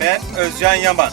Ben Özcan Yaman.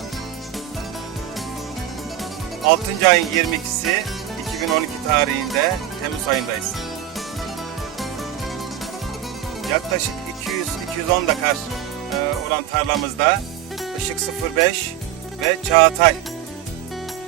6. ayın 22'si 2012 tarihinde Temmuz ayındayız. Yaklaşık 200-210 dakar e, olan tarlamızda Işık 05 ve Çağatay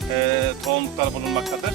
e, tohumlukları bulunmaktadır.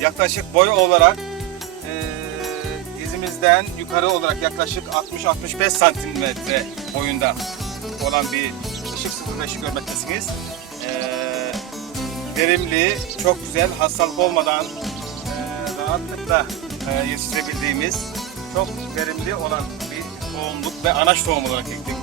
Yaklaşık boy olarak e, dizimizden yukarı olarak yaklaşık 60-65 santimetre boyunda olan bir Işık 05'i görmektesiniz. E, verimli, çok güzel, hastalık olmadan e, rahatlıkla e, yetiştirebildiğimiz çok verimli olan bir tohumluk ve anaç tohum olarak ektik.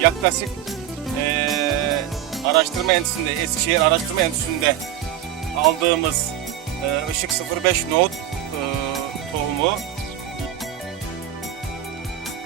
Yaklaşık e, araştırma endüstrisinde, Eskişehir Araştırma Endüstrisinde aldığımız e, Işık 05 Nohut e, tohumu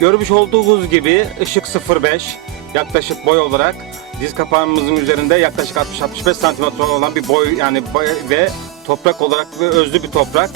Görmüş olduğunuz gibi Işık 05 yaklaşık boy olarak diz kapağımızın üzerinde yaklaşık 60-65 santimetre olan bir boy yani boy ve toprak olarak ve özlü bir toprak.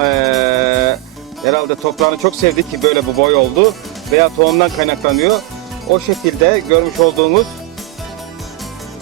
Ee, herhalde toprağını çok sevdik ki böyle bu boy oldu veya tohumdan kaynaklanıyor. O şekilde görmüş olduğunuz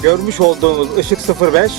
görmüş olduğunuz Işık 05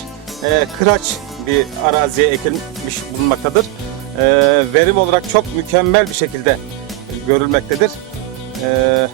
e, kıraç bir araziye ekilmiş bulunmaktadır. E, verim olarak çok mükemmel bir şekilde görülmektedir. E,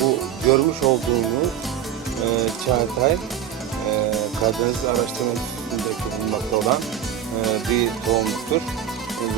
Bu görmüş olduğumuz e, Çağatay e, Karadeniz Araştırma bulunmakta olan e, bir tohumluktur.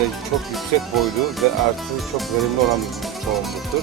Ve çok yüksek boylu ve artı çok verimli olan bir tohumluktur.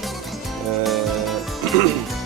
E,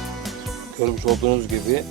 görmüş olduğunuz gibi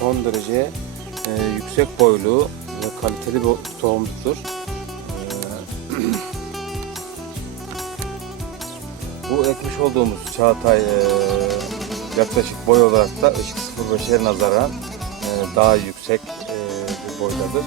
son derece e, yüksek boylu ve kaliteli bir tohumluktur. E, Bu ekmiş olduğumuz Çağatay e, yaklaşık boy olarak da ışık 05'e nazaran e, daha yüksek bir boydadır.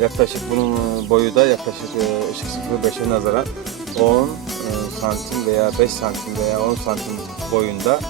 Yaklaşık bunun boyu da yaklaşık e, ışık 05'e nazaran 10 e, santim veya 5 santim veya 10 santim boyunda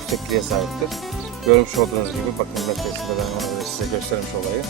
yüksekliğe sahiptir. Görmüş olduğunuz gibi bakın metresinde ben onu size göstermiş olayım.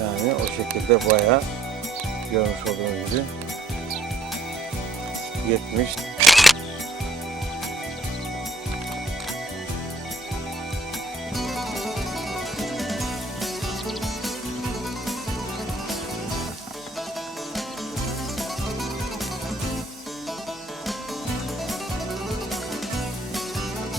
Yani o şekilde bayağı görmüş olduğunuz gibi 70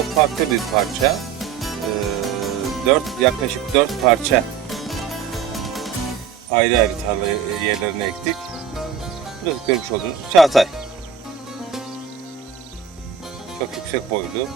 Çok farklı bir parça. Ee, dört, yaklaşık dört parça ayrı ayrı tarla yerlerine ektik. Burası görmüş olduğunuz Çağatay. Çok yüksek boylu.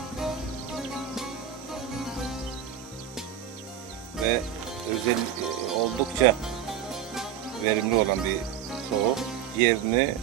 Ve özel oldukça verimli olan bir tohum. Yerini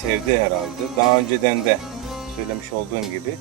sevdi herhalde. Daha önceden de söylemiş olduğum gibi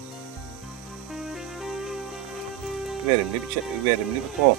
verimli bir verimli bir tohum.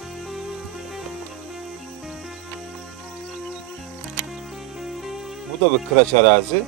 Bu da bir kıraç arazi.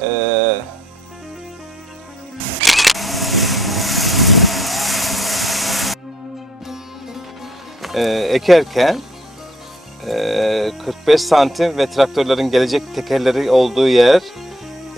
Ee, ee, ekerken ee, 45 santim ve traktörlerin gelecek tekerleri olduğu yer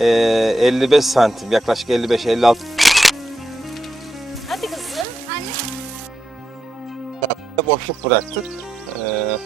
ee, 55 santim yaklaşık 55-56 Hadi kızım. Anne. boşluk bıraktık. Ee,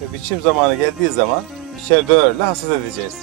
ve biçim zamanı geldiği zaman biçer döverle hasat edeceğiz.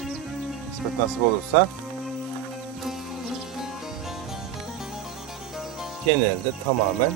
Kısmet nasip olursa. Genelde tamamen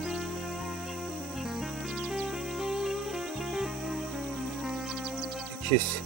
ikiz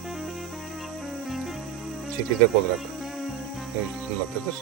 çekirdek olarak mevcut bulunmaktadır.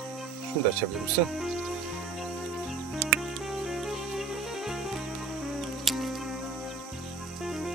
Şunu da açabilir misin?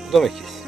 Bu da mı ikiz?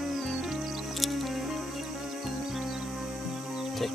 Tek.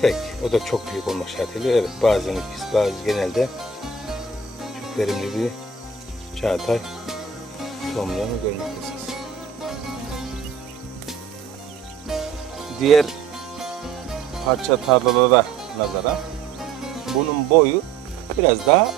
tek. O da çok büyük olmak şartıyla. Evet bazen ikiz, bazı genelde verimli bir Çağatay tohumlarını görmektesiniz. Diğer parça tarlalara nazaran bunun boyu biraz daha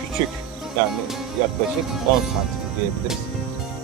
küçük. Yani yaklaşık 10 santim diyebiliriz.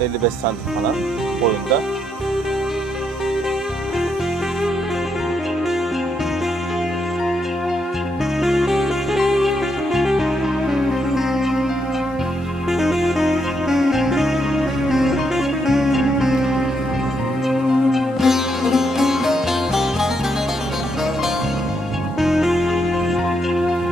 55 santim falan boyunda